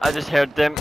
I just heard them.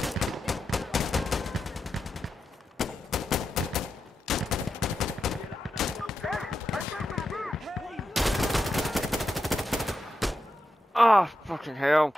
Oh, fucking hell.